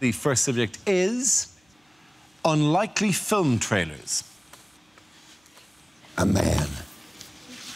The first subject is unlikely film trailers. A man.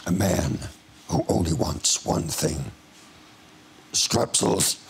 A man who only wants one thing strepsils.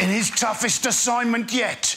In his toughest assignment yet,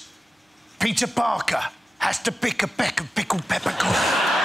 Peter Parker has to pick a peck of pickled peppercorn.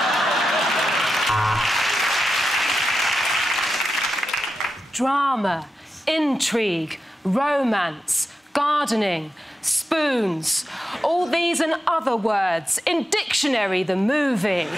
Drama, intrigue, romance, gardening, spoons, all these and other words in Dictionary the movie.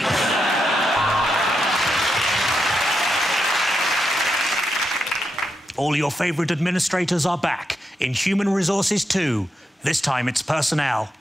All your favourite administrators are back in Human Resources 2. This time it's personnel.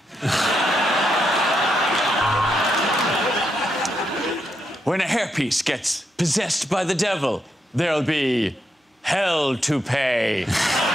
When a hairpiece gets possessed by the devil, there'll be hell to pay.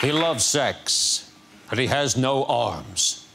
He loves sex, but he has no arms.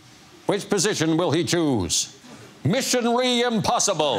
Which position will he choose? Missionary impossible.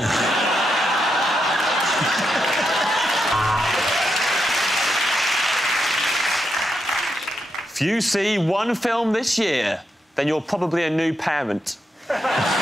If you see one film this year, then you're probably a new parent.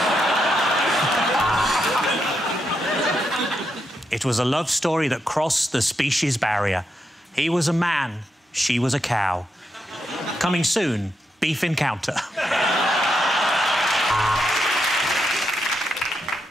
It was a love story that crossed the species barrier. He was a man, she was a cow. Coming soon, Beef Encounter.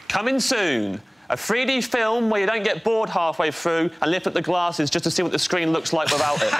Coming soon, a 3D film where you don't get bored halfway through and lift up the glasses just to see what the screen looks like without it.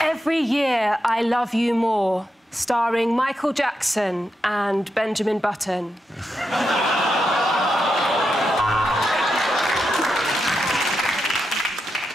Every year I love you more, starring Michael Jackson and Benjamin Button.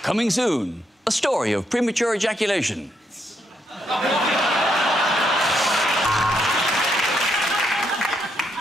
Coming soon, a story of premature ejaculation.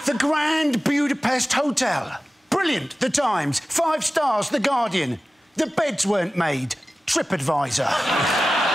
The Grand Budapest Hotel. Brilliant, The Times. Five stars, The Guardian. The beds weren't made. TripAdvisor.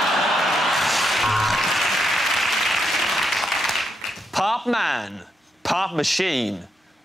Part man, part machine,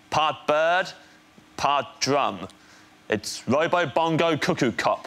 part bird, part drum. It's Robo Bongo Cuckoo Cop.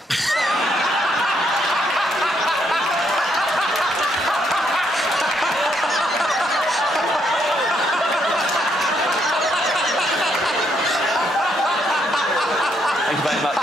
Thank you very much.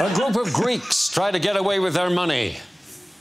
A group of Greeks try to get away with their money.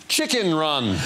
Chicken Run.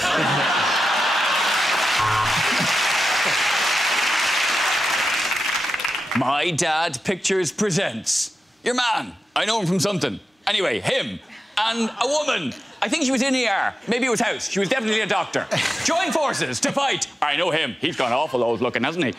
My Dad Pictures presents. Your man. I know him from something. Anyway, him and a woman. I think she was in ER. Maybe it was House. She was definitely a doctor. Join forces to fight. I know him. He's gone awful old looking, hasn't he?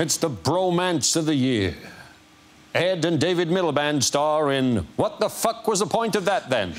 It's the bromance of the year. Ed and David Miliband star in What the Fuck Was the Point of That Then?